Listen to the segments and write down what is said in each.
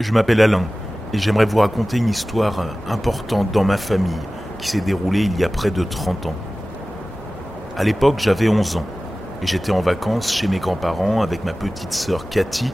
Je m'appelle Alain et j'aimerais vous raconter une histoire importante dans ma famille qui s'est déroulée il y a près de 30 ans. À l'époque, j'avais 11 ans et j'étais en vacances chez mes grands-parents avec ma petite sœur Cathy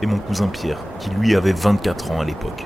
et mon cousin Pierre, qui lui avait 24 ans à l'époque.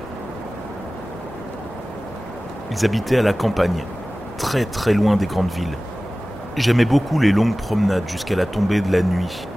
Ils habitaient à la campagne, très très loin des grandes villes. J'aimais beaucoup les longues promenades jusqu'à la tombée de la nuit,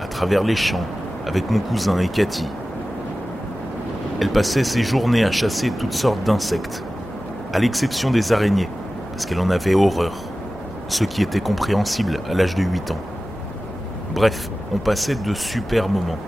à travers les champs, avec mon cousin et Cathy. Elle passait ses journées à chasser toutes sortes d'insectes, à l'exception des araignées, parce qu'elle en avait horreur, ce qui était compréhensible à l'âge de 8 ans. Bref, on passait de super moments.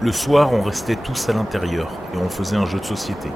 Le soir, on restait tous à l'intérieur et on faisait un jeu de société.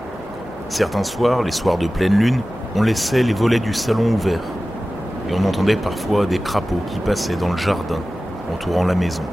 Certains soirs, les soirs de pleine lune, on laissait les volets du salon ouverts et on entendait parfois des crapauds qui passaient dans le jardin, entourant la maison.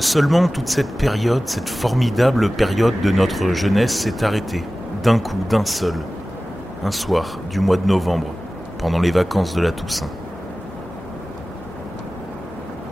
Seulement toute cette période, cette formidable période de notre jeunesse s'est arrêtée, d'un coup, d'un seul, un soir du mois de novembre, pendant les vacances de la Toussaint.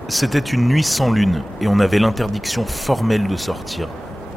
C'était une nuit sans lune et on avait l'interdiction formelle de sortir,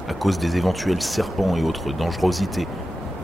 à cause des éventuels serpents et autres dangerosités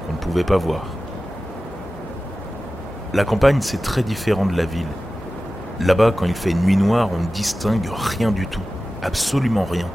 qu'on ne pouvait pas voir. La campagne, c'est très différent de la ville. Là-bas, quand il fait nuit noire, on ne distingue rien du tout, absolument rien.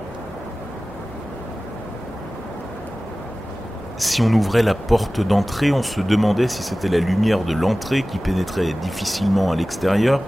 Si on ouvrait la porte d'entrée, on se demandait si c'était la lumière de l'entrée qui pénétrait difficilement à l'extérieur,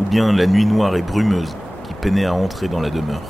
ou bien la nuit noire et brumeuse qui peinait à entrer dans la demeure.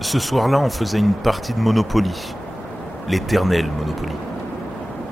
Ce soir-là, on faisait une partie de Monopoly. L'éternel Monopoly,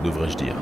devrais-je dire.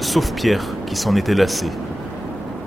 Sauf Pierre, qui s'en était lassé,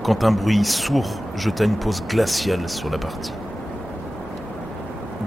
quand un bruit sourd jeta une pause glaciale sur la partie.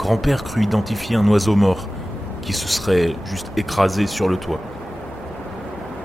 Grand-père crut identifier un oiseau mort qui se serait juste écrasé sur le toit.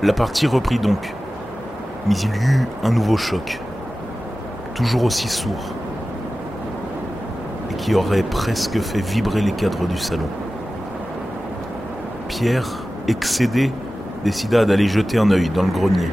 La partie reprit donc, mais il y eut un nouveau choc, toujours aussi sourd, et qui aurait presque fait vibrer les cadres du salon. Pierre, excédé, décida d'aller jeter un œil dans le grenier.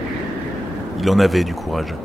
Il en avait du courage.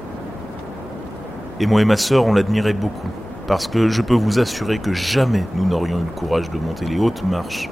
Et moi et ma sœur, on l'admirait beaucoup, parce que je peux vous assurer que jamais nous n'aurions eu le courage de monter les hautes marches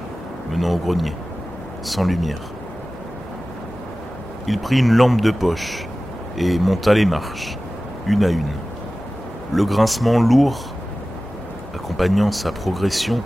menant au grenier, sans lumière. Il prit une lampe de poche et monta les marches, une à une. Le grincement lourd, accompagnant sa progression,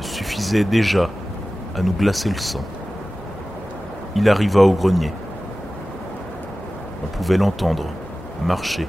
suffisait déjà à nous glacer le sang. Il arriva au grenier. On pouvait l'entendre marcher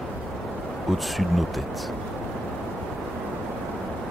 au-dessus de nos têtes.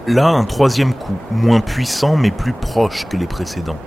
Là, un troisième coup, moins puissant mais plus proche que les précédents.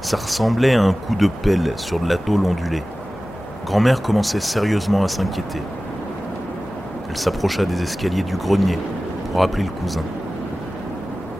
Ça ressemblait à un coup de pelle sur de la tôle ondulée. Grand-mère commençait sérieusement à s'inquiéter. Elle s'approcha des escaliers du grenier pour appeler le cousin.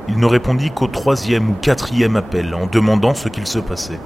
Il ne répondit qu'au troisième ou quatrième appel en demandant ce qu'il se passait.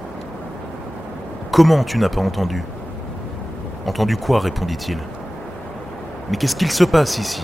Comment tu n'as pas entendu? Entendu quoi? répondit-il. Mais qu'est-ce qu'il se passe ici?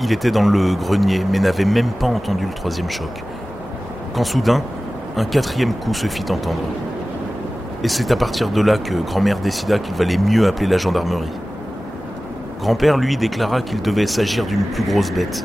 Il était dans le grenier, mais n'avait même pas entendu le troisième choc. Quand soudain, un quatrième coup se fit entendre. Et c'est à partir de là que grand-mère décida qu'il valait mieux appeler la gendarmerie. Grand-père, lui, déclara qu'il devait s'agir d'une plus grosse bête,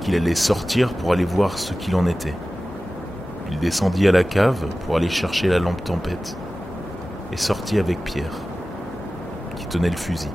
qu'il allait sortir pour aller voir ce qu'il en était. Il descendit à la cave pour aller chercher la lampe tempête et sortit avec Pierre, qui tenait le fusil.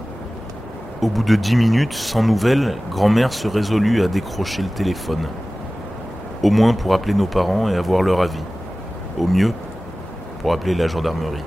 Au bout de dix minutes, sans nouvelles, grand-mère se résolut à décrocher le téléphone. Au moins pour appeler nos parents et avoir leur avis. Au mieux, pour appeler la gendarmerie.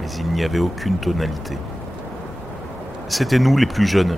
Mais il n'y avait aucune tonalité. C'était nous les plus jeunes,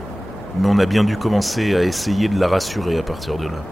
mais on a bien dû commencer à essayer de la rassurer à partir de là.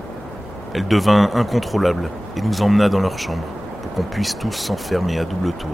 Elle devint incontrôlable et nous emmena dans leur chambre pour qu'on puisse tous s'enfermer à double tour.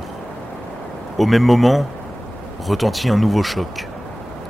Au même moment, retentit un nouveau choc,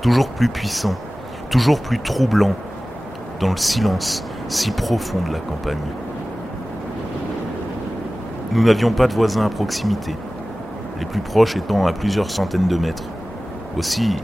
toujours plus puissant, toujours plus troublant, dans le silence si profond de la campagne. Nous n'avions pas de voisins à proximité, les plus proches étant à plusieurs centaines de mètres. Aussi,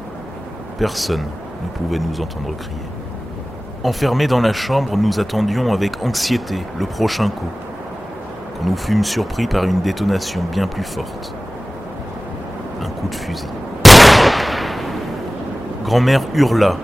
personne ne pouvait nous entendre crier. Enfermés dans la chambre, nous attendions avec anxiété le prochain coup, quand nous fûmes surpris par une détonation bien plus forte. Un coup de fusil. Grand-mère hurla.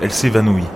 Elle s'évanouit.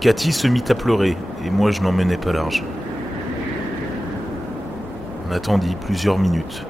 Cathy se mit à pleurer, et moi je n'en menais pas large. On attendit plusieurs minutes,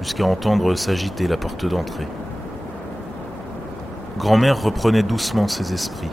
jusqu'à entendre s'agiter la porte d'entrée. Grand-mère reprenait doucement ses esprits,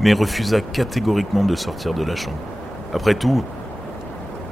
mais refusa catégoriquement de sortir de la chambre. Après tout,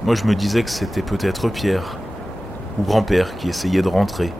moi je me disais que c'était peut-être Pierre ou grand-père qui essayait de rentrer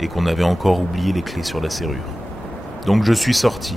et qu'on avait encore oublié les clés sur la serrure. Donc je suis sorti,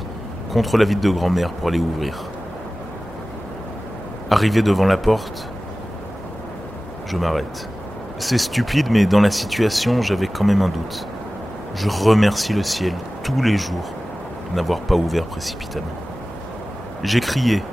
contre la vie de grand-mère, pour aller ouvrir. Arrivé devant la porte, je m'arrête. C'est stupide, mais dans la situation, j'avais quand même un doute. Je remercie le ciel tous les jours de n'avoir pas ouvert précipitamment. J'ai crié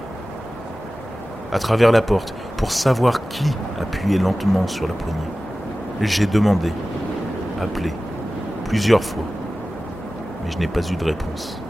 à travers la porte pour savoir qui appuyait lentement sur la poignée. J'ai demandé, appelé, plusieurs fois, mais je n'ai pas eu de réponse.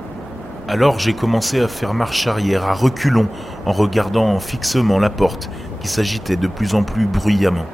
Alors j'ai commencé à faire marche arrière, à reculons, en regardant fixement la porte qui s'agitait de plus en plus bruyamment.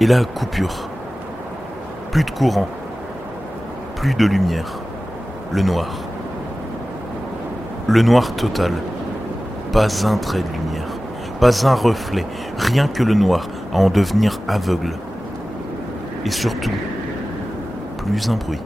Et là, coupure. Plus de courant. Plus de lumière. Le noir. Le noir total. Pas un trait de lumière. Pas un reflet. Rien que le noir à en devenir aveugle. Et surtout, plus un bruit.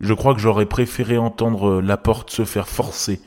Je crois que j'aurais préféré entendre la porte se faire forcer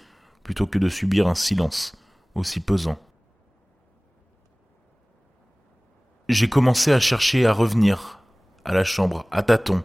plutôt que de subir un silence aussi pesant. J'ai commencé à chercher à revenir à la chambre, à tâtons,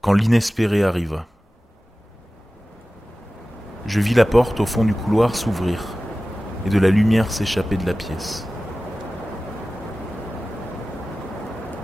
quand l'inespéré arriva. Je vis la porte au fond du couloir s'ouvrir et de la lumière s'échapper de la pièce.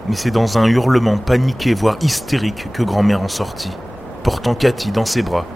Mais c'est dans un hurlement paniqué, voire hystérique, que grand-mère en sortit, portant Cathy dans ses bras.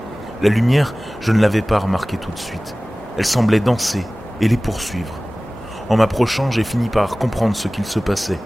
La lumière, je ne l'avais pas remarquée tout de suite. Elle semblait danser et les poursuivre. En m'approchant, j'ai fini par comprendre ce qu'il se passait.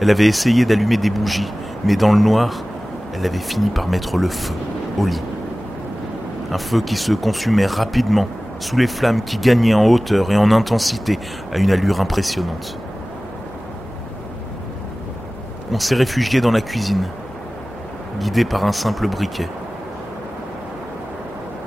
Elle avait essayé d'allumer des bougies, mais dans le noir, elle avait fini par mettre le feu au lit. Un feu qui se consumait rapidement, sous les flammes qui gagnaient en hauteur et en intensité à une allure impressionnante on s'est réfugié dans la cuisine, guidé par un simple briquet.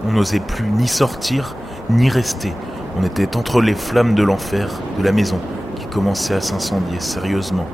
On n'osait plus ni sortir, ni rester. On était entre les flammes de l'enfer de la maison qui commençait à s'incendier sérieusement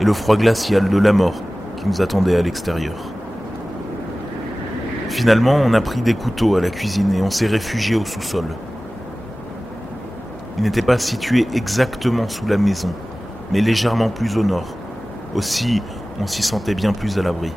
et le froid glacial de la mort qui nous attendait à l'extérieur. Finalement, on a pris des couteaux à la cuisine et on s'est réfugié au sous-sol. Il n'était pas situé exactement sous la maison, mais légèrement plus au nord, aussi, on s'y sentait bien plus à l'abri.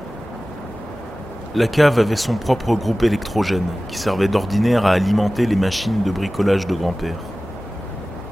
La cave avait son propre groupe électrogène qui servait d'ordinaire à alimenter les machines de bricolage de grand-père.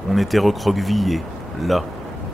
On était recroquevillés, là,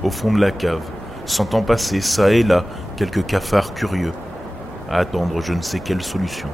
au fond de la cave, sentant passer ça et là quelques cafards curieux, à attendre je ne sais quelle solution.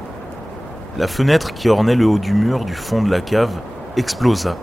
La fenêtre qui ornait le haut du mur du fond de la cave explosa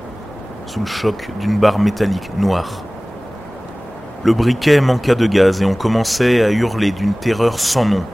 sous le choc d'une barre métallique noire le briquet manqua de gaz et on commençait à hurler d'une terreur sans nom.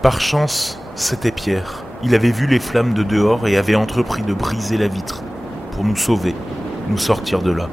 Par chance, c'était Pierre. Il avait vu les flammes de dehors et avait entrepris de briser la vitre pour nous sauver, nous sortir de là.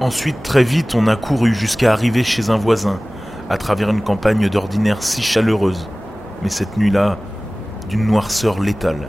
Ensuite, très vite, on a couru jusqu'à arriver chez un voisin, à travers une campagne d'ordinaire si chaleureuse, mais cette nuit-là, d'une noirceur létale.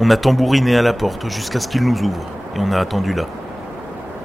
On a tambouriné à la porte jusqu'à ce qu'il nous ouvre, et on a attendu là.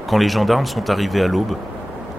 Quand les gendarmes sont arrivés à l'aube,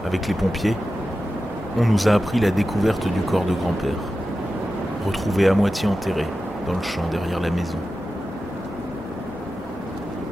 avec les pompiers, on nous a appris la découverte du corps de grand-père, retrouvé à moitié enterré dans le champ derrière la maison.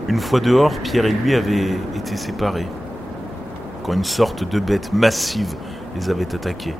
Une fois dehors, Pierre et lui avaient été séparés, quand une sorte de bête massive les avait attaqués.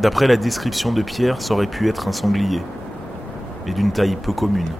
D'après la description de Pierre, ça aurait pu être un sanglier, mais d'une taille peu commune.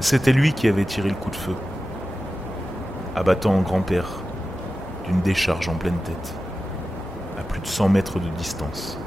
C'était lui qui avait tiré le coup de feu, abattant grand-père d'une décharge en pleine tête, à plus de 100 mètres de distance.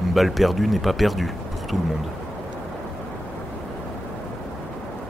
Une balle perdue n'est pas perdue pour tout le monde.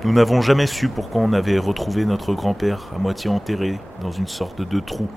Nous n'avons jamais su pourquoi on avait retrouvé notre grand-père à moitié enterré dans une sorte de trou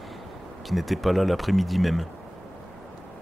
qui n'était pas là l'après-midi même.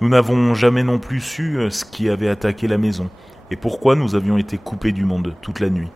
Nous n'avons jamais non plus su euh, ce qui avait attaqué la maison et pourquoi nous avions été coupés du monde toute la nuit.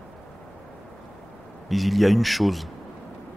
Mais il y a une chose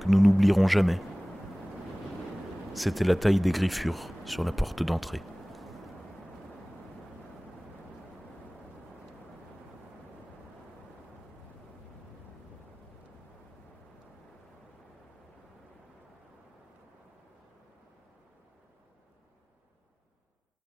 que nous n'oublierons jamais c'était la taille des griffures sur la porte d'entrée.